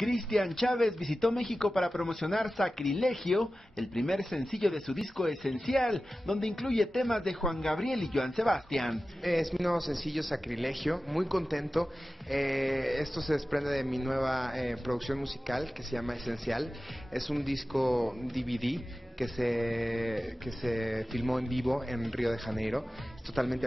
Cristian Chávez visitó México para promocionar Sacrilegio, el primer sencillo de su disco Esencial, donde incluye temas de Juan Gabriel y Joan Sebastián. Es mi nuevo sencillo Sacrilegio, muy contento. Eh, esto se desprende de mi nueva eh, producción musical que se llama Esencial. Es un disco DVD que se, que se filmó en vivo en Río de Janeiro. Es totalmente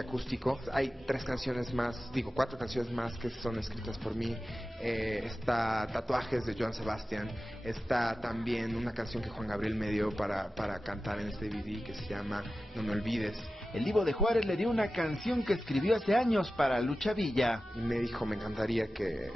acústico. Hay tres canciones más, digo, cuatro canciones más que son escritas por mí. Eh, está Tatuajes de Joan Sebastián. Está también una canción que Juan Gabriel me dio para, para cantar en este DVD que se llama No me olvides. El Divo de Juárez le dio una canción que escribió hace años para Lucha Villa. Y me dijo, me encantaría que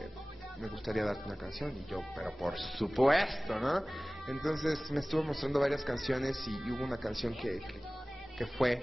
me gustaría darte una canción. Y yo, pero por supuesto, ¿no? Entonces me estuvo mostrando varias canciones y, hubo una canción que, que, fue,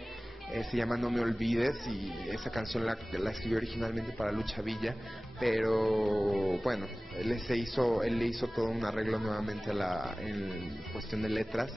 eh, se llama No me olvides y esa canción la, la escribió originalmente para Lucha Villa, pero bueno, él, se hizo, él le hizo todo un arreglo nuevamente a la, en cuestión de letras.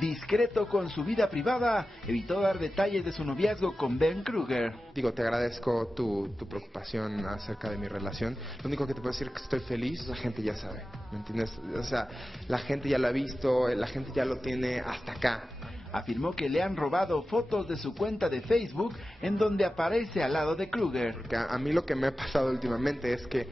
Discreto con su vida privada, evitó dar detalles de su noviazgo con Ben Kruger. Digo, te agradezco tu, tu preocupación acerca de mi relación. Lo único que te puedo decir es que estoy feliz, la gente ya sabe, ¿me entiendes? O sea, la gente ya lo ha visto, la gente ya lo tiene hasta acá afirmó que le han robado fotos de su cuenta de Facebook en donde aparece al lado de Kruger. A, a mí lo que me ha pasado últimamente es que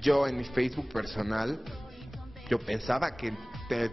yo en mi Facebook personal, yo pensaba que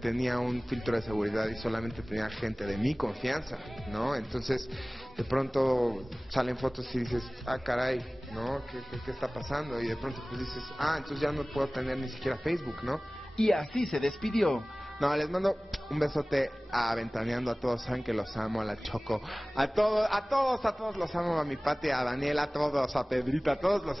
tenía un filtro de seguridad y solamente tenía gente de mi confianza, ¿no? Entonces, de pronto salen fotos y dices, ah, caray, ¿no? ¿Qué, qué está pasando? Y de pronto pues dices, ah, entonces ya no puedo tener ni siquiera Facebook, ¿no? Y así se despidió. No, les mando un besote a Ventaneando, a todos saben que los amo, a la Choco, a todos, a todos, a todos los amo, a mi Pati, a Daniel, a todos, a Pedrita, a todos los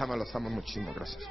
amo, los amo muchísimo, gracias.